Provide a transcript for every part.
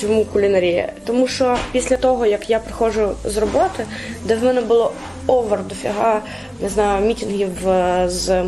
Чому кулінарія? Тому що після того, як я приходжу з роботи, де в мене було овер дофіга, не знаю, мітингів е, з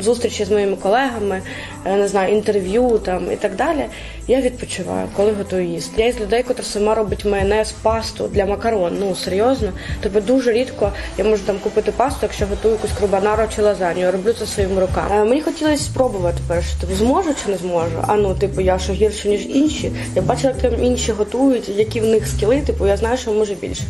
зустрічі з моїми колегами, е, не знаю, інтерв'ю там і так далі. Я відпочиваю, коли готую їсти. Я із людей, котра сама робить майонез, пасту для макарон. Ну серйозно. Тобто дуже рідко я можу там купити пасту, якщо готую якусь карбонару чи лазанью. Роблю це своїми руками. Е, Мені хотілося спробувати перше, тобто зможу чи не зможу. А ну, типу, я що гірше, ніж інші. Я бачила, як там інші готують, які в них скіли, типу, я знаю, що може більше.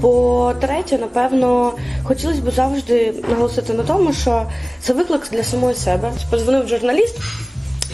По-третє, напевно, хотілося б завжди наголосити на тому, що це виклик для самої себе. Позвонив журналіст.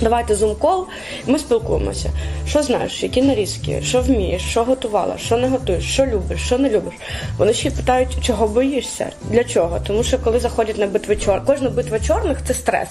Давайте зум-кол, ми спілкуємося. Що знаєш, які нарізки, що вмієш, що готувала, що не готуєш, що любиш, що не любиш. Вони ще питають, чого боїшся, для чого. Тому що коли заходять на битви чорних, кожна битва чорних це стрес,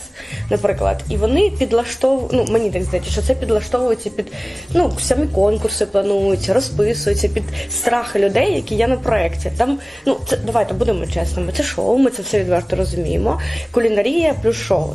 наприклад. І вони підлаштовують, ну мені так здається, що це підлаштовується під ну самі конкурси плануються, розписуються під страхи людей, які є на проєкті. Там ну це давайте будемо чесними. Це шоу, ми це все відверто розуміємо. Кулінарія плюс шоу.